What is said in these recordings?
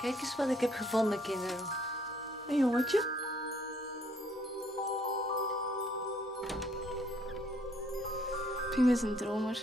Kijk eens wat ik heb gevonden, kinderen. Een jongetje? Pim is een dromer.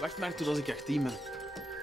Wacht maar tot als ik 18 ben.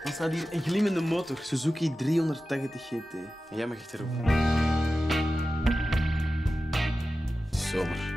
Dan staat hier een glimmende motor, Suzuki 380 GT. En jij mag achterop. Zomer.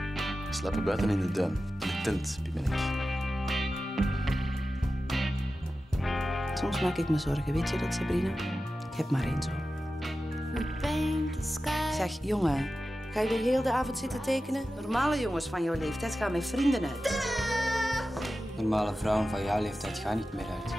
We slapen buiten in de duin. In de tent, Pim en ik. Soms maak ik me zorgen, weet je dat, Sabrina? Ik heb maar één zoon. Zeg, jongen, ga je weer heel de avond zitten tekenen? Normale jongens van jouw leeftijd gaan met vrienden uit. Normale vrouwen van jouw leeftijd gaan niet meer uit.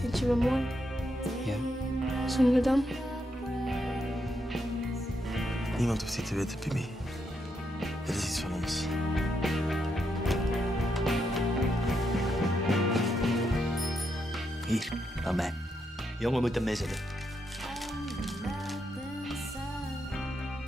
Vind je me mooi? Ja. Zullen we dan? Niemand hoeft dit te weten, Pimmy. Het is iets van ons. Hier, aan mij. Jongen moet mee zitten.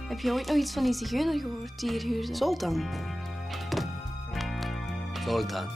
Heb je ooit nog iets van die zigeuner gehoord die hier huurde? Zoltan. Zoltan.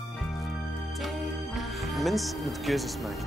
Een mens moet keuzes maken.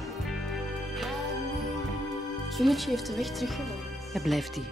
Het jongetje heeft de weg teruggevonden. Hij blijft hier.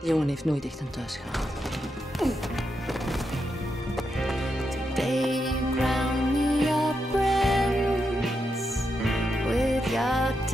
Die jongen heeft nooit echt een thuis gehad.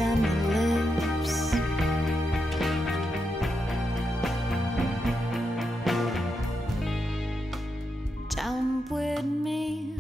And the lips. Jump with me.